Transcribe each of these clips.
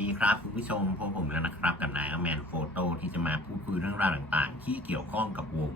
ดีครับคุณผู้ชมพบผมแล้วนะครับ กับนายอแมนโฟโต้ที่จะมาพูดคุยเรื่องราวต่างๆ ที่เกี่ยวข้องกับวง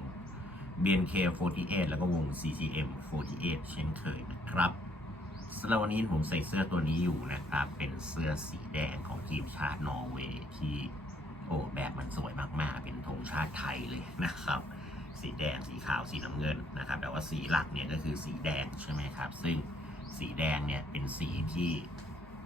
BNK48 แล้วก็วง CCM48 เช่นเคยนะครับสำหรับวันนี้ผมใส่เสื้อตัวนี้อยู่นะครับ เป็นเสื้อสีแดงของทีมชาตินอร์เวย์ที่โอ้แบบมันสวยมากๆ เป็นธงชาติไทยเลยนะครับ สีแดงสีขาวสีน้ำเงินนะครับ แต่ว่าสีหลักเนี่ยก็คือสีแดงใช่ไหมครับ ซึ่งสีแดงเนี่ยเป็นสีที่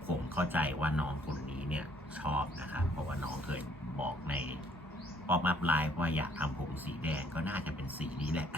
ผมเข้าใจว่าน้องคนนี้เนี่ยชอบนะครับเพราะว่าน้องเคยบอกในป๊อปอัพไลน์ว่าอยากทำผมสีแดงก็น่าจะเป็นสีนี้แหละ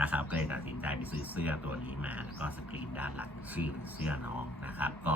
นะครับ ก็เลยตัดสินใจไปซื้อเสื้อตัวนี้มา แล้วก็สกรีนด้านหลังชื่อเป็นเสื้อน้องนะครับ ก็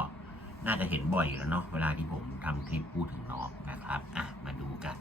น่าจะเห็นบ่อยอยู่แล้วเนาะเวลาที่ผมทำคลิปพูดถึงน้องนะครับอะมาดูกัน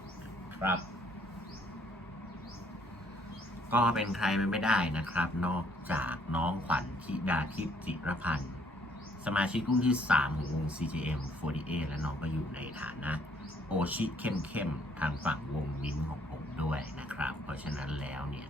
ครับ ก็เป็นใครไปไม่ได้นะครับ นอกจากน้องขวัญธิดาทิพย์จิรพันธ์ สมาชิกรุ่นที่ 3 ของวง CJM 48และน้องก็อยู่ในฐานะ โอชิเข้มๆ ทางฝั่งวงมิ้นของผมด้วยนะครับ เพราะฉะนั้นแล้วเนี่ย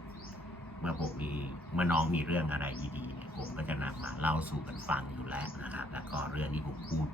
เมื่อผมมีเมื่อน้องมีเรื่องอะไรดีๆเนี่ยผมก็จะนำมาเล่าสู่กันฟังอยู่แล้วนะครับ แล้วก็เรื่องที่ผมพูด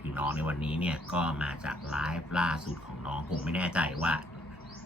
ถึงน้องในวันนี้เนี่ยก็มาจากไลฟ์ล่าสุดของน้องผมไม่แน่ใจว่า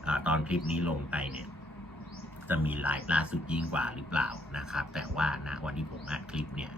อตอนคลิปนี้ลงไปเนี่ยจะมีไลฟ์ล่าสุดยิ่งกว่าหรือเปล่านะครับ แต่ว่าณวันที่ผมอัดคลิปเนี่ย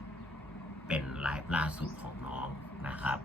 เป็นไลฟ์ล่าสุดของน้องนะครับ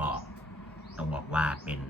ก็ต้องบอกว่าเป็น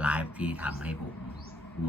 ไลฟ์ที่ทำให้ผม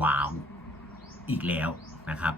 ว้าวอีกแล้วนะครับ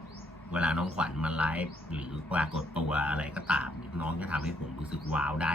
เวลาน้องขวัญมาไลฟ์หรือปรากฏตัวอะไรก็ตาม น้องจะทำให้ผมรู้สึกว้าวได้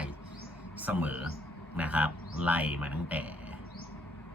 เสมอนะครับ ไล่มาตั้งแต่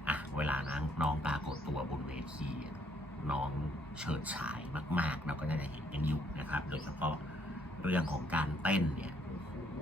อะเวลานั้นน้องปรากฏตัวบนเวทีน้องเฉิดฉายมาก ๆ เราก็จะเห็นกันอยู่นะครับ โดยเฉพาะเรื่องของการเต้นเนี่ยโอ้โห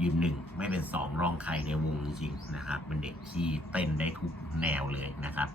ยืนหนึ่งไม่เป็นสองรองใครในวงจริงๆนะครับ เป็นเด็กที่เต้นได้ทุกแนวเลยนะครับ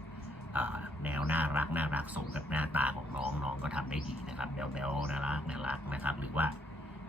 แนวน่ารักน่ารักสมกับหน้าตาของน้องน้องก็ทำได้ดีนะครับแบลแบลน่ารักน่ารักนะครับ หรือว่า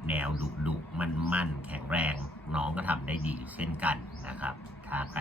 แนวดุดุมันมั่นแข็งแรงน้องก็ทำได้ดีเช่นกันนะครับ ถ้าใคร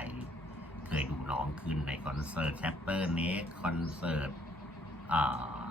เคยดูน้องขึ้นในคอนเสิร์ตแชปเปอร์เนสคอนเสิร์ต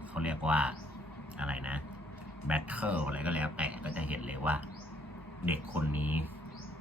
เขาเรียกว่าอะไรนะแบทเทิลอะไรก็แล้วแต่ก็จะเห็นเลยว่า เด็กคนนี้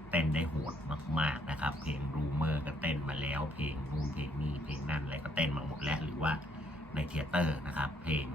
เต้นได้โหดมาก ๆนะครับ เพลงรูเมอร์ก็เต้นมาแล้ว เพลงนู่นเพลงนี้เพลงนั่นอะไรก็เต้นมาหมดแล้ว หรือว่าในเทเตอร์นะครับ เพลง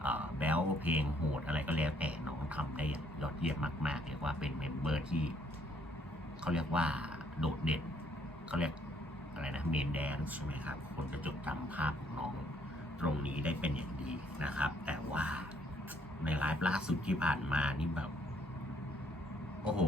เอ่อแบลเพลงโหดอะไรก็แล้วแต่น้องทำได้อย่างยอดเยี่ยมมากๆเรียกว่าเป็นเมมเบอร์ที่เขาเรียกว่าโดดเด่นเขาเรียกอะไรนะเมนแดนใช่ไหมครับ คนจะจดจำภาพของน้องตรงนี้ได้เป็นอย่างดีนะครับ แต่ว่าในไลฟ์ล่าสุดที่ผ่านมานี่แบบ โอ้โห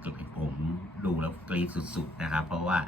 เกือบผมดูแล้วกรี๊ดสุดๆนะครับ เพราะว่า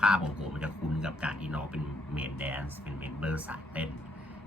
ภาพของผมมันจะคุ้นกับการที่น้องเป็นเมนแดนซ์เป็นเมมเบอร์สายเต้น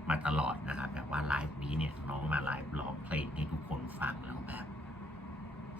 มาตลอดนะครับแต่ว่าไลฟ์นี้เนี่ยน้องมาไลฟ์ร้องเพลงให้ทุกคนฟังแล้วแบบ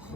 โห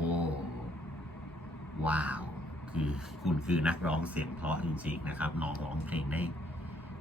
ว้าว คือคุณคือนักร้องเสียงเพราะจริงๆนะครับ น้องร้องเพลงได้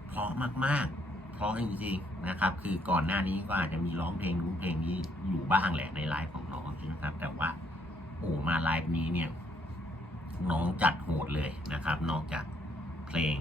เพราะมากๆ เพราะจริงๆนะครับ คือก่อนหน้านี้ก็อาจจะมีร้องเพลงนู้นเพลงนี้อยู่บ้างแหละในไลฟ์ของน้องนะครับ แต่ว่า โอ้มาไลฟ์นี้เนี่ย น้องจัดโหดเลยนะครับ นอกจากเพลง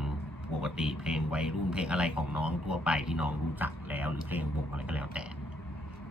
ปกติเพลงวัยรุ่นเพลงอะไรของน้องทั่วไปที่น้องรู้จักแล้ว หรือเพลงวงอะไรก็แล้วแต่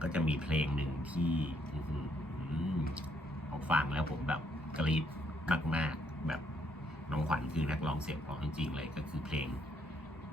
ก็จะมีเพลงหนึ่งที่ผมฟังแล้วผมแบบกรี๊ดมากๆ แบบน้องขวัญคือนักร้องเสียงเพราะจริงๆเลยก็คือเพลง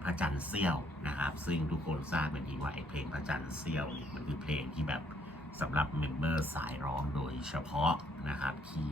พระจันทร์เสี้ยวนะครับ ซึ่งทุกคนทราบเป็นดีว่าไอ้เพลงพระจันทร์เสี้ยวเนี่ยมันคือเพลงที่แบบ สำหรับเมมเบอร์สายร้องโดยเฉพาะนะครับที่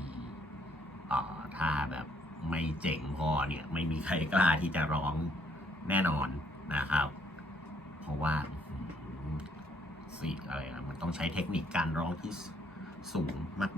ถ้าแบบไม่เจ๋งพอเนี่ยไม่มีใครกล้าที่จะร้องแน่นอนนะครับ เพราะว่าสิอะไรนะมันต้องใช้เทคนิคการร้องที่สูง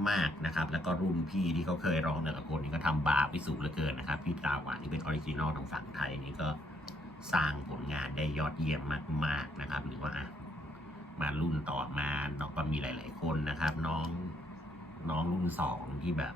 มาก ๆนะครับ แล้วก็รุ่นพี่ที่เขาเคยร้องแต่ละคนนี่ก็ทำบาปไปสูงเหลือเกินนะครับ พี่ตาหวานที่เป็นออริจินอลทางฝั่งไทยนี่ก็สร้างผลงานได้ยอดเยี่ยมมาก ๆนะครับ หรือว่า มารุ่นต่อมาน้องก็มีหลาย ๆ คนนะครับ น้องน้องรุ่นสองที่แบบ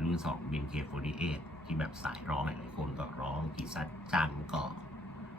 รุ่นสองเบนเคโฟดีเอที่แบบสายร้องหลาย ๆ คนก็ร้องกิซัดจังก็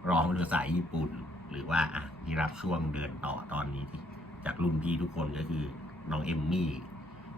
ร้องเป็นภาษาญี่ปุ่น หรือว่าอะที่รับช่วงเดือนต่อตอนนี้ที่จากรุ่นพี่ทุกคนก็คือน้องเอมมี่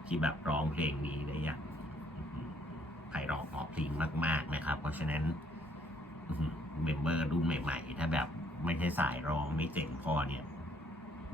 ที่แบบร้องเพลงนี้ได้อย่างอื้อหือไพเราะเพาะพิงมาก ๆ นะครับ เพราะฉะนั้นเมมเบอร์รุ่นใหม่ ๆ ถ้าแบบไม่ใช่สายร้องไม่เจ๋งพอเนี่ย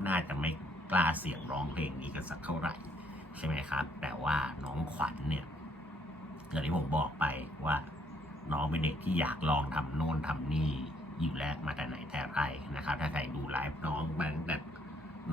น่าจะไม่กล้าเสียงร้องเพลงนี้กันสักเท่าไหร่ใช่ไหมครับ แต่ว่าน้องขวัญเนี่ยอย่างที่ผมบอกไปว่าน้องเป็นเด็กที่อยากลองทำโน่นทำนี่อยู่แล้วมาแต่ไหนแต่ไรนะครับ ถ้าใครดูไลฟ์น้องมาตั้งแต่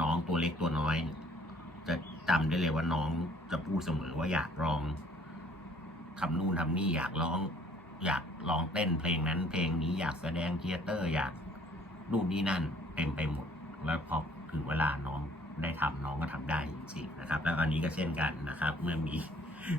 น้องตัวเล็กตัวน้อย จะจำได้เลยว่าน้องจะพูดเสมอว่าอยากลองทำนู่นทำนี่อยากร้อง อยากลองเต้นเพลงนั้นเพลงนี้อยากแสดงเทยเตอร์อยากนู่นนี่นั่นเต็มไปหมด แล้วพอ ถึงเวลาน้องได้ทำน้องก็ทำได้จริงๆนะครับ แล้วอันนี้ก็เช่นกันนะครับ เมื่อมี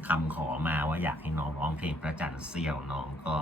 คำขอมาว่าอยากให้น้องร้องเพลงพระจันทร์เสี้ยวน้องก็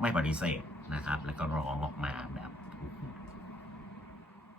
ไม่ปฏิเสธนะครับ แล้วก็ร้องออกมาแบบ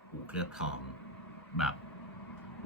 หูเคลือบทองแบบ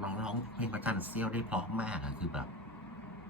ร้องร้องเพลงพระจันทร์เสี้ยวได้เพราะมากอะคือแบบ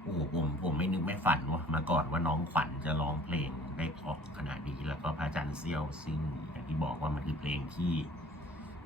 โอ้โหผมผมไม่นึกไม่ฝันว่ามาก่อนว่าน้องขวัญจะร้องเพลงได้เพราะขนาดนี้แล้วก็พระจันทร์เสี้ยวซึ่งอย่างที่บอกว่ามันคือเพลงที่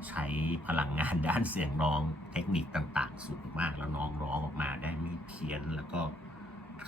ใช้พลังงานด้านเสียงร้องเทคนิคต่าง ๆ สูงมากแล้วน้องร้องออกมาได้ไม่เพี้ยนแล้วก็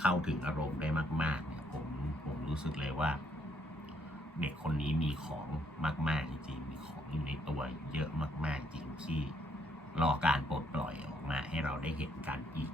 เข้าถึงอารมณ์ได้มาก ๆ เนี่ยผมผมรู้สึกเลยว่า เด็กคนนี้มีของมากๆจริงๆมีของอยู่ในตัวเยอะมาก ๆ จริงที่รอการปลดปล่อยออกมา ให้เราได้เห็นกันอีก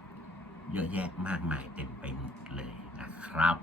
เยอะแยะมากมายเต็มไปหมดเลยนะครับ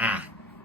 อะ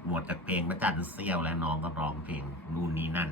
หมดจากเพลงพระจันทร์เสี้ยวแล้วน้องก็ร้องเพลงนู่นนี่นั่น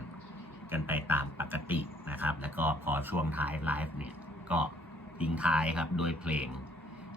ไปตามปกตินะครับ แล้วก็พอ ช่วงท้ายไลฟ์เนี่ย ก็ทิ้งท้ายครับโดยเพลง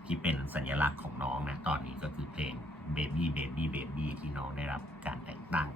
ที่เป็นสัญลักษณ์ของน้องนะ ตอนนี้ก็คือเพลง Baby Baby Baby ที่น้องได้รับการแต่งตั้ง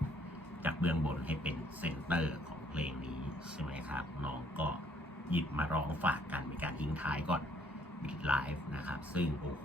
จากเบื้องบนให้เป็นเซนเตอร์ของเพลงนี้ใช่ไหมครับ น้องก็หยิบมาร้องฝากกันเป็นการทิ้งท้ายก่อนบิดไลฟ์นะครับ ซึ่งโอ้โห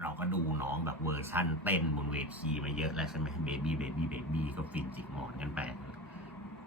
เราก็ดูน้องแบบเวอร์ชั่นเต้นบนเวทีมาเยอะแล้วใช่ไหมเบบี้เบบี้เบบี้ก็ฟินจิกหมอนกันไป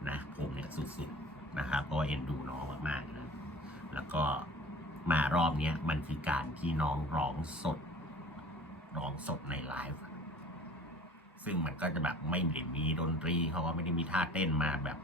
นะผมเนี่ยสุดๆ นะครับเพราะว่าเอ็นดูน้องมากๆนะแล้วก็มารอบนี้มันคือการที่น้องร้องสด ร้องสดในไลฟ์ซึ่งมันก็จะแบบไม่ได้มีดนตรีเขาว่าไม่ได้มีท่าเต้นมาแบบ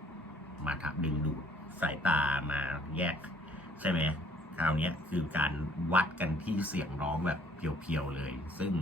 มาทับดึงดูดสายตามาแยก ใช่ไหมคราวนี้คือการวัดกันที่เสียงร้องแบบเพียวๆเลย ซึ่ง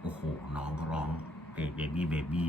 โอ้โห น้องร้องเพลง Baby Baby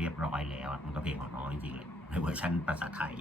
เรียบร้อยแล้วมันก็เพลงของน้องจริงๆเลยในเวอร์ชันภาษาไทย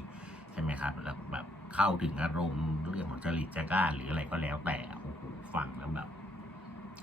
ใช่ไหมครับแล้วแบบเข้าถึงอารมณ์เรื่องของจริตจักร้าหรืออะไรก็แล้วแต่โอ้โหฟังแล้วแบบ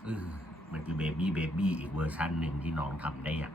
เออมันคือ Baby Baby อีกเวอร์ชันหนึ่งที่น้องทำได้อย่าง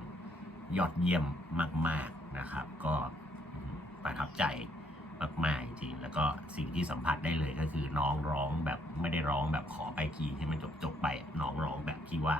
ยอดเยี่ยมมาก ๆนะครับ ก็ประทับใจมากๆจริงแล้วก็สิ่งที่สัมผัสได้เลยก็คือน้องร้องแบบไม่ได้ร้องแบบขอไปทีให้มันจบจบไป น้องร้องแบบที่ว่า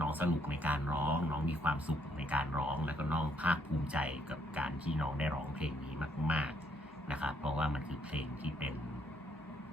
น้องสนุกในการร้อง น้องมีความสุขในการร้อง แล้วก็น้องภาคภูมิใจกับการที่น้องได้ร้องเพลงนี้มาก ๆนะครับ เพราะว่ามันคือเพลงที่เป็น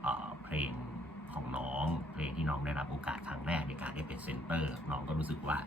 เอ่อเพลงของน้อง เพลงที่น้องได้รับโอกาสครั้งแรกในการได้เป็นเซนเตอร์ น้องก็รู้สึกว่า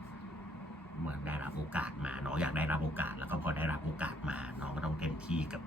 เหมือนได้รับโอกาสมาน้องอยากได้รับโอกาส แล้วก็พอได้รับโอกาสมา น้องก็ต้องเต็มที่กับ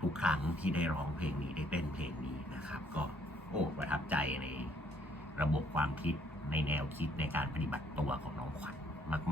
ทุกครั้งที่ได้ร้องเพลงนี้ได้เต้นเพลงนี้นะครับ ก็โอ้ประทับใจในระบบความคิด ในแนวคิดในการปฏิบัติตัวของน้องขวัญ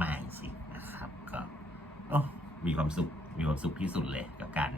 มากๆสินะครับ ก็มีความสุขมีความสุขที่สุดเลย กับการ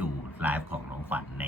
ดูไลฟ์ของน้องขวัญใน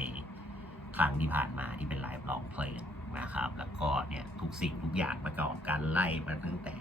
ครั้งที่ผ่านมาที่เป็นไลฟ์ร้องเพลงนะครับ แล้วก็เนี่ยทุกสิ่งทุกอย่างประกอบการไล่มาตั้งแต่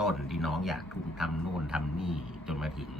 ต้นที่น้องอยากทุ่มทำนู่นทำนี่จนมาถึง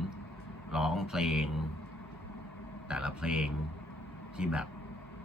ร้องเพลง แต่ละเพลงที่แบบ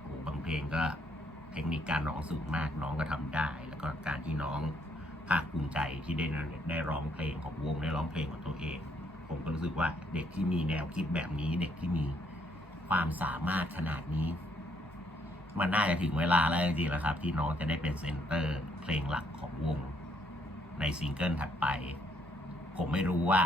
โอ้บางเพลงก็ เทคนิคการร้องสูงมากน้องก็ทำได้ แล้วก็การที่น้องภาคภูมิใจที่ได้ได้ร้องเพลงของวงได้ร้องเพลงของตัวเอง ผมก็รู้สึกว่าเด็กที่มีแนวคิดแบบนี้ เด็กที่มีความสามารถขนาดนี้ มันน่าจะถึงเวลาแล้วจริงๆแล้วครับ ที่น้องจะได้เป็นเซนเตอร์เพลงหลักของวง ในซิงเกิลถัดไป ผมไม่รู้ว่า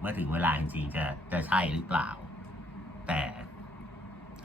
เมื่อถึงเวลาจริงๆจะจะใช่หรือเปล่า แต่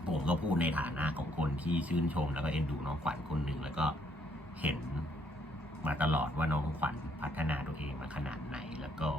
ผมก็พูดในฐานะของคนที่ชื่นชม แล้วก็เอ็นดูน้องขวัญคนหนึ่งแล้วก็เห็นมาตลอดว่าน้องขวัญพัฒนาตัวเองมาขนาดไหน แล้วก็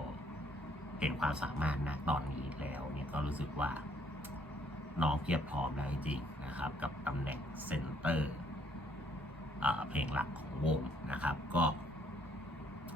เห็นความสามารถนะตอนนี้แล้วเนี่ยก็รู้สึกว่า น้องเกียบพร้อมแล้วจริงๆนะครับ กับตำแหน่งเซนเตอร์เพลงหลักของวงนะครับ ก็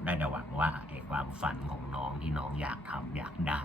ได้แต่หวังว่าไอ้ความฝันของน้องที่น้องอยากทำอยากได้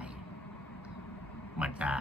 มันจะ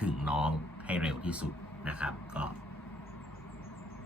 ถึงน้อง ให้เร็วที่สุดนะครับ ก็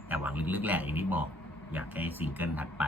แต่หวังลึกๆแหละอย่างที่บอก อยากให้ซิงเกิลถัดไป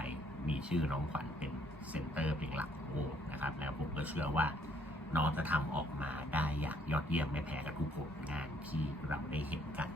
มีชื่อน้องขวัญเป็นเซนเตอร์เพลงหลักของวงนะครับ แล้วผมก็เชื่อว่าน้องจะทำออกมาได้อย่างยอดเยี่ยมไม่แพ้กับทุกผลงานที่เราได้เห็นกัน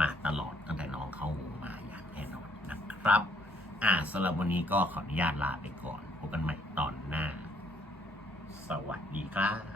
มาตลอดตั้งแต่น้องเข้าวงมาอย่างแน่นอนนะครับ อ่าสำหรับวันนี้ก็ขออนุญาตลาไปก่อนพบกันใหม่ตอนหน้า สวัสดีครับ